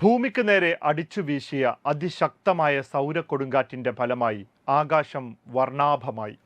ഭൂമിക്ക് നേരെ അടിച്ചു വീശിയ അതിശക്തമായ സൗര കൊടുങ്കാറ്റിന്റെ ഫലമായി ആകാശം വർണാഭമായി.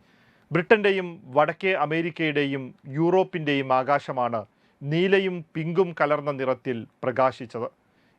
ബ്രിട്ടന്റെയും വടക്കേ അമേരിക്കയുടെയും യൂറോപ്പിന്റെയും ആകാശമാണ് നീലയും പിങ്കും കലർന്ന നിറത്തിൽ പ്രകാശിച്ചത്.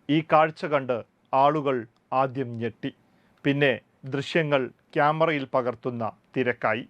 ഈ കാഴ്ച കണ്ട് ആളുകൾ ആദ്യം ഞെട്ടി. പിന്നെ ദൃശ്യങ്ങൾ ക്യാമറയിൽ പകർത്തുന്ന തിരക്കായി.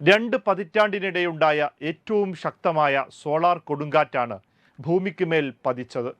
രണ്ട് പതിറ്റാണ്ടിനിടെയുണ്ടായ ഏറ്റവും ശക്തമായ സോളാർ കൊടുങ്കാറ്റാണ് ഭൂമിക്ക് മേൽ പതിച്ചത്.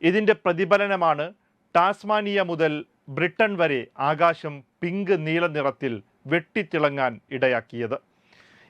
ഇതിന്റെ പ്രതിഫലനമാണ് ടാസ്മാനിയ മുതൽ ബ്രിട്ടൻ വരെ ആകാശം പിങ്ക് നീല നിറത്തിൽ വെട്ടിത്തിളങ്ങാൻ ഇടയാക്കിയത്.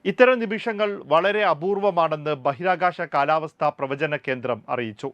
ഇത്തരം നിമിഷങ്ങൾ വളരെ അപൂർവമാണെന്ന് ബഹിരാകാശ കാലാവസ്ഥാ പ്രവചന കേന്ദ്രം അറിയിച്ചു.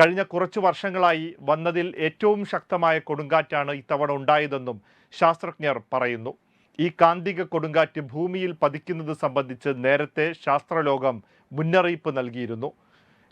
കഴിഞ്ഞ കുറച്ചു വർഷങ്ങളായി വന്നതിൽ ഏറ്റവും ശക്തമായ കൊടുങ്കാറ്റാണ് ഇത്തവണ ഉണ്ടായതെന്നും ശാസ്ത്രജ്ഞർ പറയുന്നു. ഈ കാന്തിക കൊടുങ്കാറ്റ് ഭൂമിയിൽ പതിക്കുന്നത് സംബന്ധിച്ച് നേരത്തെ ശാസ്ത്രലോകം മുന്നറിയിപ്പ് നൽകിയിരുന്നു.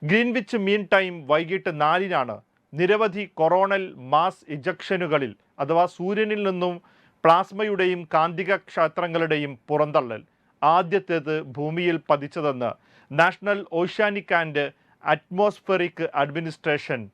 ഗ്രീൻവിച്ച് മീൻ ടൈം വൈകിട്ട് നാലിനാണ്. നിരവധി കൊറോണൽ മാസ് ഇജക്ഷനുകളിൽ അഥവാ സൂര്യനിൽ നിന്നും പ്ലാസ്മയുടെയും കാന്തിക ക്ഷേത്രങ്ങളുടെയും പുറന്തള്ളൽ. ആദ്യത്തേത് ഭൂമിയിൽ പതിച്ചതെന്ന് national oceanic and atmospheric administration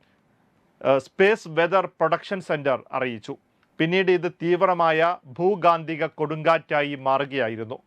space weather production centre അറിയിച്ചു. പിന്നീട് ഇത് തീവ്രമായ ഭൂകാന്തിക കൊടുങ്കാറ്റായി മാറുകയായിരുന്നു.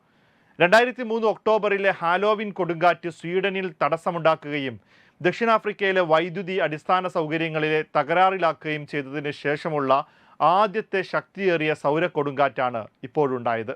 രണ്ടായിരത്തി മൂന്ന് ഒക്ടോബറിലെ ഹാലോവിൻ കൊടുങ്കാറ്റ് സ്വീഡനിൽ തടസ്സമുണ്ടാക്കുകയും ദക്ഷിണാഫ്രിക്കയിലെ വൈദ്യുതി അടിസ്ഥാന സൗകര്യങ്ങളിലെ തകരാറിലാക്കുകയും ചെയ്തതിന് ശേഷമുള്ള ആദ്യത്തെ ശക്തിയേറിയ സൗര കൊടുങ്കാറ്റാണ് ഇപ്പോഴുണ്ടായത്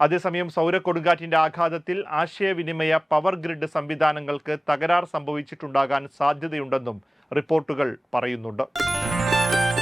അതേസമയം സൗര കൊടുങ്കാറ്റിന്റെ ആഘാതത്തിൽ ആശയവിനിമയ പവർ ഗ്രിഡ് സംവിധാനങ്ങൾക്ക് തകരാർ സംഭവിച്ചിട്ടുണ്ടാകാൻ സാധ്യതയുണ്ടെന്നും റിപ്പോർട്ടുകൾ പറയുന്നുണ്ട്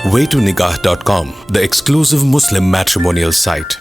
waytonikah.com, the exclusive Muslim matrimonial site.